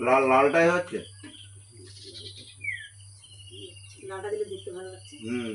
লাল লালটাই হচ্ছে? লালটা দিলে দেখতে ভালো লাগছে। হুম।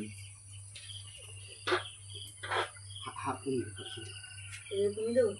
এরকমই দেবো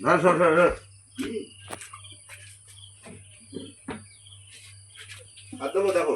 ধর সর সর সর। আর দেবো দেখো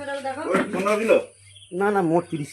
দেখো দেখো। ওই পনেরো কিলো? না না, মোট তিরিশ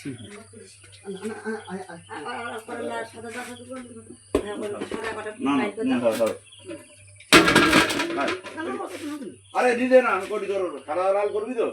আর- দিদে না কোটি ধরো সাদা লাল করবি তো?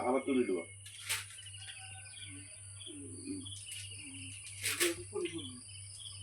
আবার তুলে দেবো।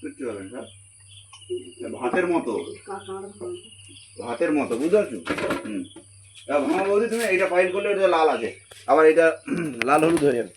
কিচ্ছু। ভাতের মতো। ভাতের মতো, বুঝতে পারছ হুম। ভাঙা বৌদি তুমি এটা পাইল করলে এটা লাল আছে। আবার এটা লাল হলুদ হয়ে যাবে।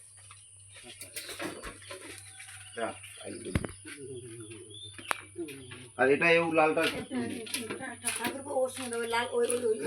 পাইল। আর এটা এই লালটা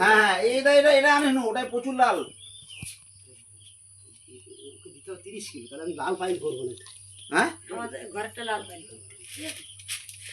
হ্যাঁ হ্যাঁ এটা এটা এটা আনে না ওটাই প্রচুর লাল। তিরিশ কিলো তাহলে আমি লাল পাইল করব না। হ্যাঁ? ঘরেরটা লাল পাই ঠিক আছে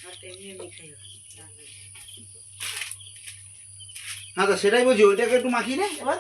ঘরটা এমনি এমনি খাই। হ্যাঁ তো সেটাই বলছি ওইটাকে একটু মাখিয়ে নে এবার।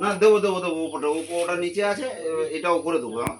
না দেবো দেবো দেবো ওপরটা ওপর- ওটা নিচে আছে এটা উপরে দেবো। হ্যাঁ?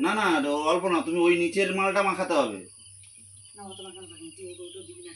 না না অল্প না তুমি ওই নিচের মালটা মাখাতে হবে। না, না, ওটা- না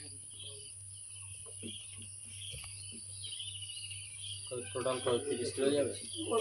টোটাল তিরিশ কিলো যাবে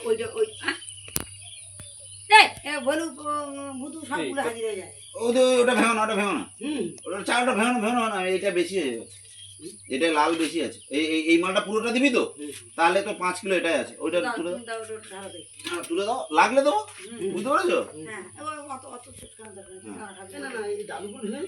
ওইটা ওই ভেঙো না ওটা ভেঙো না। ওটা চালটা ভেঙো না ভেঙো না এটা বেশি হয়ে যাবে। এটা লাল বেশি আছে। এই এই- এই মালটা পুরোটা দিবি তো? তাহলে তো পাঁচ কিলো এটাই আছে। ওইটা দাও, তুলে দাও। তুমি দাও। হ্যাঁ, তুলে দাও। লাগলে দেবো? হুম, বুঝতে পেরেছ? হ্যাঁ, এবার হ্যাঁ।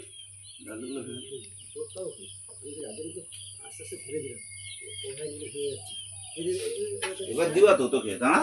এবার দিবা তো তোকে দাঁড়া।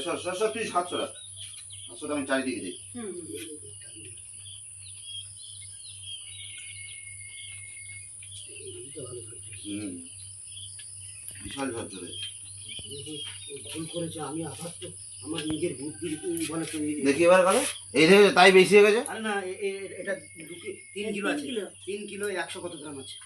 সর তুই সাতশো টাকা সাতশোটা আমি চারিদিকে দিই হুম, হুম। এইটা ভালো থাকছে। হুম বিশাল ঝরঝরে। ও ভুল করেছে আমি আবার তো আমার নিজের তো এই- দেখি এবার কালো এই যে তাই বেশি হয়ে গেছে? আরে না এটা দু কি- তিন কিলো আছে। কিলো। তিন কিলো একশো কত গ্রাম আছে?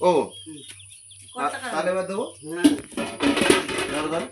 ও। তাহলে এবার দেবো? হ্যাঁ। ধরো ধরো।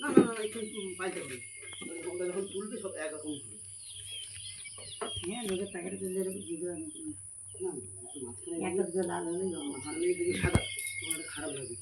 না না না একটু পাইতে হবে যখন তুলবে সব একরকম হবে। হ্যাঁ লোকের প্যাকেটে তুলে দেবে, দিয়ে দেবে আমি তুমি। না না, একটু মাঝখানে একটা দুটো লাল হলেই হবে। সাদা তোমার খারাপ লাগবে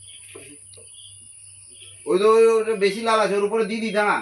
ওই তো ওই- ওটা বেশি লাল আছে ওর উপরে দিয়ে দিই দাঁড়া।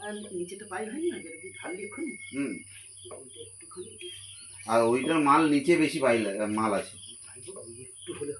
আর নিচেটা পাই হয়নি না যেটা তুই ঢাললি এক্ষুনি? হুম। ওইটা আর ওইটার মাল নিচে বেশি পাই মাল আছে। একটু হলে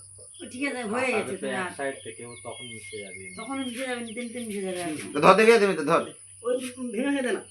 ঠিক আছে হয়ে গেছে তুমি এক সাইড থেকে ও তখন মিশে যাবে। তখন মিশে যাবে নিতে নিতে মিশে যাবে আর কি। তো ধর দেখে দেবে তো ধর। ওই ভেঙে দে না।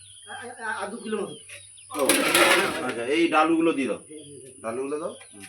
আর দু কিলো মতো। আচ্ছা এই ডালুগুলো দিয়ে দাও। ডালুগুলো দাও হুম।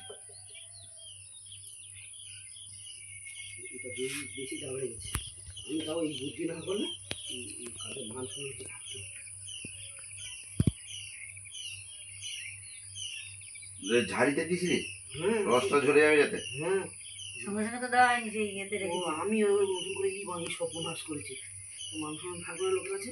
এটা বেশি গেছে। আমি তাও এই বুদ্ধি না করলে উম, উম, কাদের মান সম্মান থাকতো? ঝাড়িতে দিস হ্যাঁ। রসটা ঝরে যাবে যাতে। হ্যাঁ। সঙ্গে সঙ্গে তো দেওয়া হয়নি সেই ইয়েতে ও আমি ওই নতুন করে এই বাঙি সব নাশ করেছি। তো মাংস ঠাকুরের লোকের আছে।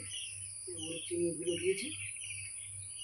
ওর চিনিগুলো দিয়েছে।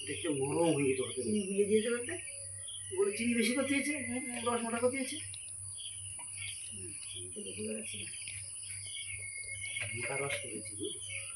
দেখতে নরম হয়ে যেত হাতে চিনি গুলে দিয়েছে বলতে? বলে চিনি বেশি করতে দিয়েছে রস মোটা করতে দিয়েছে চিনি তো বেশি করে ছিল। মোটা রস করেছি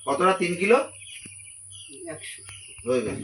কতটা? তিন কিলো? একশো। হয়ে গেছে।